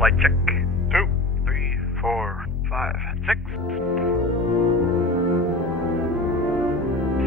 Light check. Two, three, four, five, six.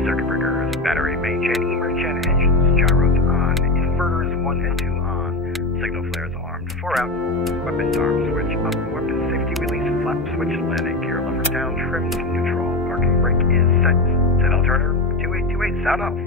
Circuit breakers, battery main chain, emergency chain, engines, gyros on, inverters one and two on, signal flares armed, four out, weapons arm switch up, weapon safety release flap switch landing gear lever down, trim neutral, parking brake is set, set alternator, 2828, sound off.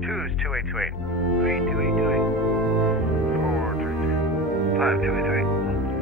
Two's 2828, three 2828, four 2828, five 2828.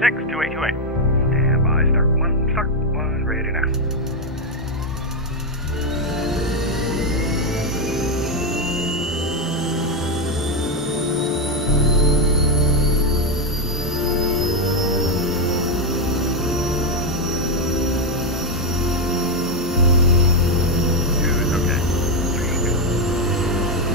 62828.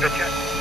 got a good jet.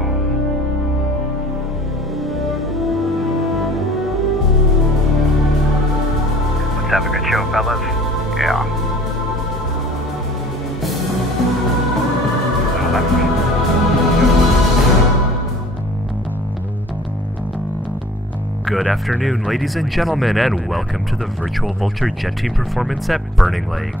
Afternoon, ladies and gentlemen, and welcome to the Virtual Vulture Jet Team performance at Burning Lake.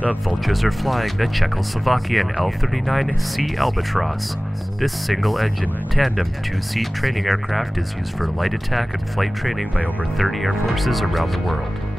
The Vultures are flying the Czechoslovakian L-39C Albatross. This single-engine, tandem, two-seat training aircraft is used for light attack and flight training by over 30 air forces around the world.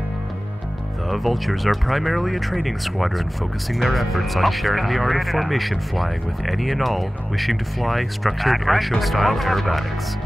The Vultures are primarily a training squadron focusing their efforts on sharing the art of formation flying with any and all wishing to fly structured airshow style aerobatics.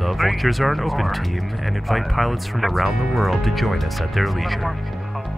The Vultures are an open team and invite pilots from around the world to join us at their leisure.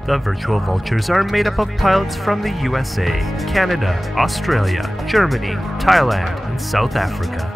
The Virtual Vultures are made up of pilots from the USA, Canada, Australia, Germany, Thailand, and South Africa.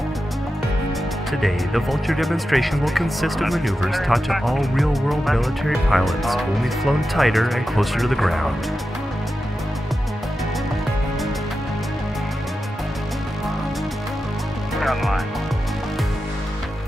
Today, the Vulture demonstration will consist of maneuvers taught to all real-world military pilots, only flown tighter and closer to the ground.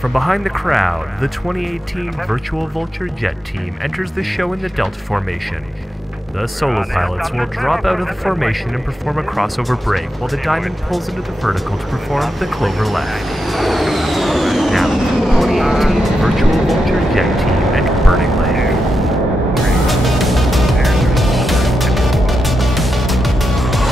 From behind the crowd, the 2018 Virtual Vulture Jet Team enters the show in the Delta formation. The solo pilots will drop out of the formation and perform a crossover break while the Diamond pulls into the vertical to perform the Clover Left. Now, 2018 Jet Team at Burning Lake.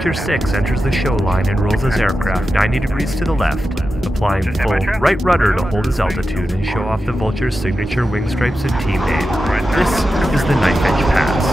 Vulture 6 enters the show line and rolls his aircraft 90 degrees to the left, applying full right rudder to hold his altitude and show off the Vulture's signature wing stripes and team name. This is the Knife Edge Pass.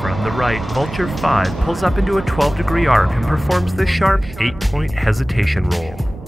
From the right, Vulture 5 pulls up into a 12 degree arc and performs the sharp 8 point hesitation roll.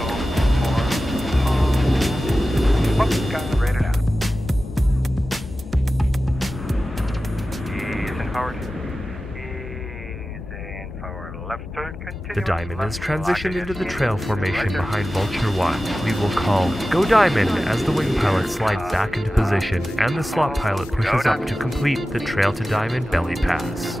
Diamond transitioned into the trail formation behind Vulture 1. We will call Go Diamond as the wing pilot slides back into position and the slot pilot pushes up to complete the trail to diamond belly pass.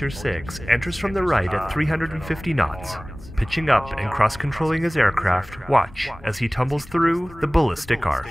Vulture 6 enters from the right at 350 knots, pitching up and cross controlling his aircraft. Watch as he tumbles through the ballistic arc.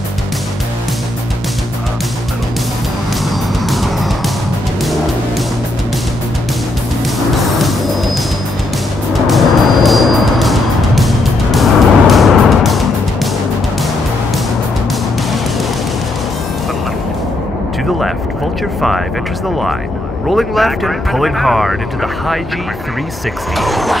Vulture 5 enters the line, rolling left and pulling hard into the high G360.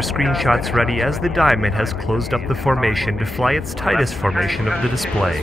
Screenshots ready as the Diamond has closed up the formation to fly its tightest formation of the display,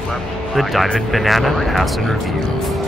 the Diamond Banana Pass and Review.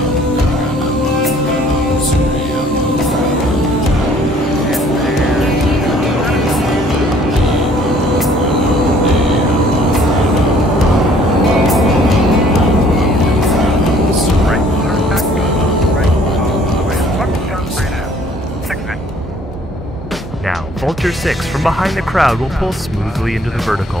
Behind the crowd will pull smoothly into the vertical,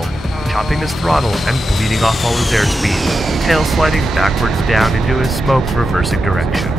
chopping his throttle and bleeding off all his airspeed, tail sliding backwards down into his smoke reversing direction.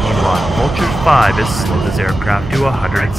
Meanwhile, Vulture 5 has slowed his aircraft to 175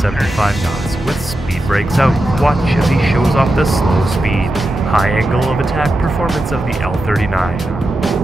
knots with speed brakes out. Watch as he shows off the slow speed, high angle of attack performance of the L-39.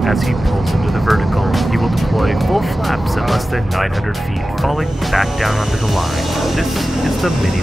As he pulls into the vertical, he will deploy full flaps at less than 900 feet, falling back down onto the line. This is the mini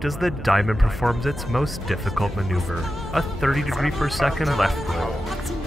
left as the Diamond performs its most difficult maneuver, a 30 degree per second left roll.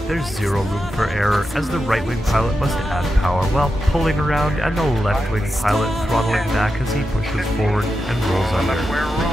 There's zero room for error as the right wing pilot must add power while pulling around and the left wing pilot throttling back as he pushes forward and rolls under.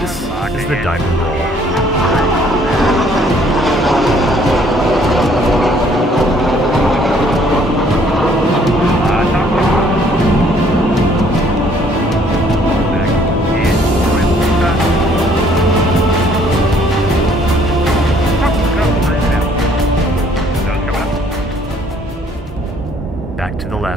This is the Diamond roll.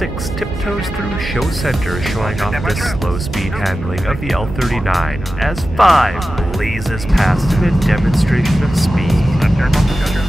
6 tiptoes through show center showing off the slow speed handling of the L-39 as 5 blazes past in a demonstration of speed.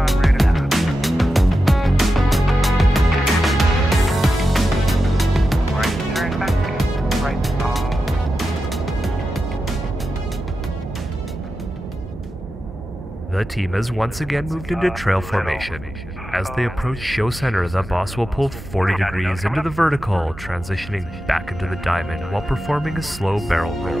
The team has once again moved into trail formation. As they approach show center, the boss will pull 40 degrees into the vertical, transitioning back into the diamond while performing a slow barrel roll.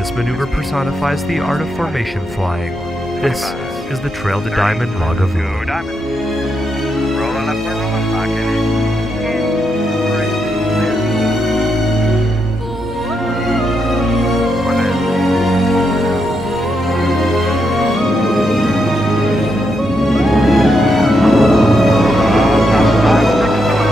This maneuver personifies the art of formation flying. This is the Trail to Diamond Go Lagavulin. diamond.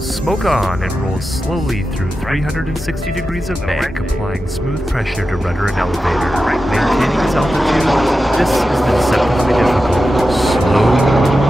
Smoke on and rolls slowly through 360 degrees of bank, applying smooth pressure to rudder and elevator, maintaining its altitude. This is the deceptively difficult. Slow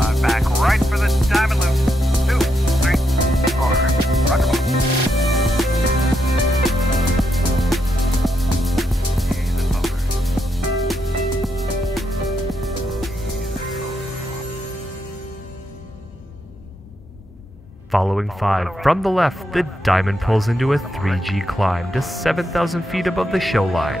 5, from the left, the diamond pulls into a 3G climb to 7,000 feet above the show line.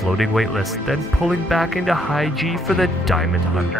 Floating weightless, then pulling back into high G for the diamond loop.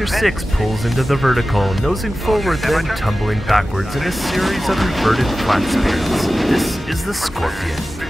The 6 pulls into the vertical, nosing forward then tumbling backwards in a series of inverted flat spins. This is the Scorpion.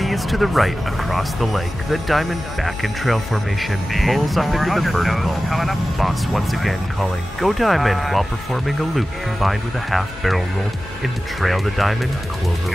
45 degrees to the right across the lake. The diamond back in trail formation pulls up into the 400 vertical. Boss once again calling Go Diamond while performing a loop combined with a half barrel roll in the trail the diamond clover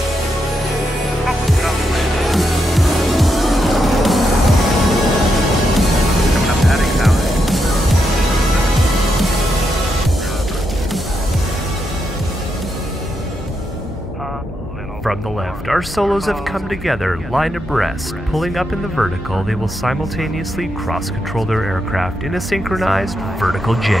left, our solos have come together, line abreast. Pulling up in the vertical, they will simultaneously cross control their aircraft in a synchronized vertical jam.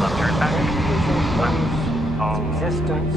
Left turn back. Existence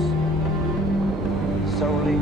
solely,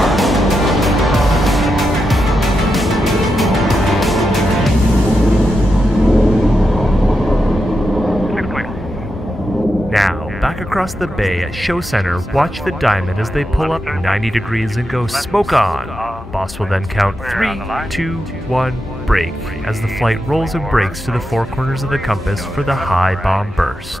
across the bay at Show Center, watch the diamond as they pull up 90 degrees and go smoke on. Boss will then count 3, 2, 1, break, as the flight rolls and breaks to the four corners of the compass for the high bomb burst.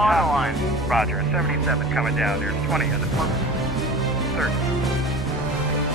Into on top. line. Roger. 77 coming down. There's 20 at the float. 30.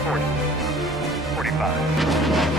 40. 45.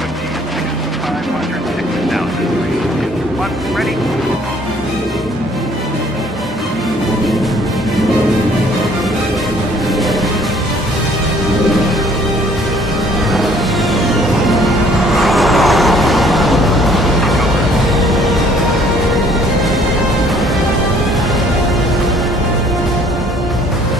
50. 60. 500. 6,000. 3, 2, 1. Ready?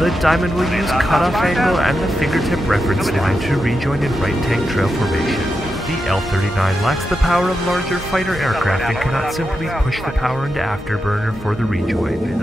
The diamond will use cutoff angle and the fingertip reference line to rejoin in right tank trail formation. The L-39 lacks the power of larger fighter aircraft and cannot simply push the power into afterburner for the rejoin.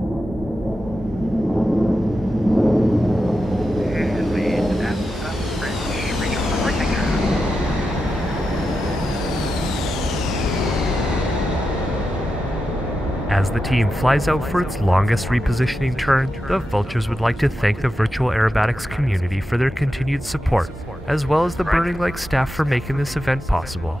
Team flies out for its longest repositioning turn, the Vultures would like to thank the virtual aerobatics community for their continued support, as well as the Burning Lake staff for making this event possible.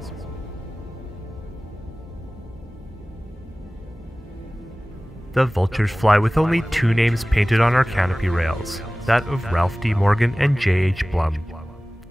The Vultures fly with only two names painted on our canopy rails, that of Ralph D. Morgan and J.H. Blum,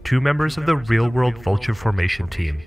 two members of the real world Vulture formation team.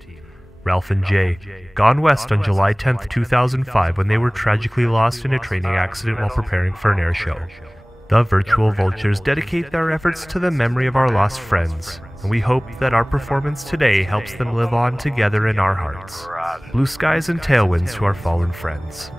Ralph and Jay, gone west on July 10, 2005, when they were tragically lost in a training accident while preparing for an air show. The Virtual Vultures dedicate their efforts to the memory of our lost friends, and we hope that our performance today helps them live on together in our hearts. Blue skies and tailwinds to our fallen friends.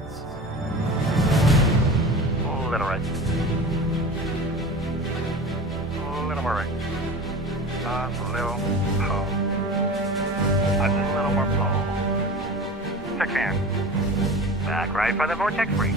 Back right for the vortex break.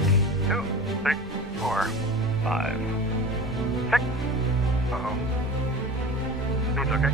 Two, three, four, five, six. Uh-oh. Speed's okay.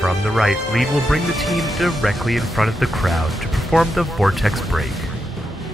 From the right, lead will bring the team directly in front of the crowd to perform the Vortex Break.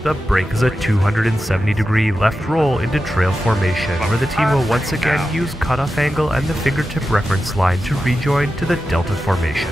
The break is a 270 degree left roll into trail formation, where the team will once again use cutoff angle and the fingertip reference line to rejoin to the Delta formation.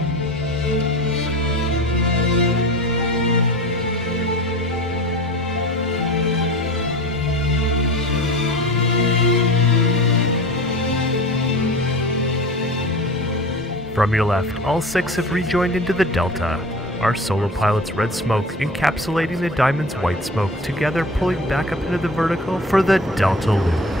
From your left, all six have rejoined into the Delta. Our solo pilot's red smoke encapsulating the Diamond's white smoke, together pulling back up into the vertical for the Delta loop.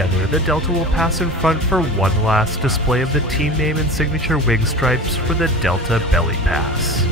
Together, the Delta will pass in front for one last display of the team name and signature wing stripes for the Delta Belly Pass.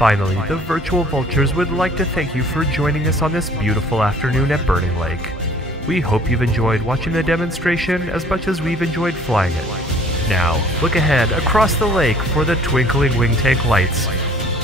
Finally, the Virtual Vultures would like to thank you for joining us on this beautiful afternoon at Burning Lake. We hope you've enjoyed watching the demonstration as much as we've enjoyed flying it. Now, look ahead across the lake for the twinkling wing tank lights.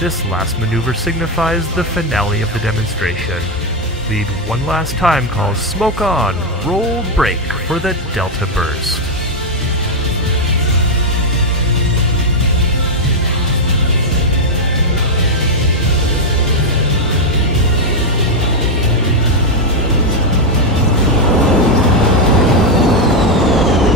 This last maneuver signifies the finale of the demonstration. Lead one last time calls Smoke On, Roll break for the Delta Burst.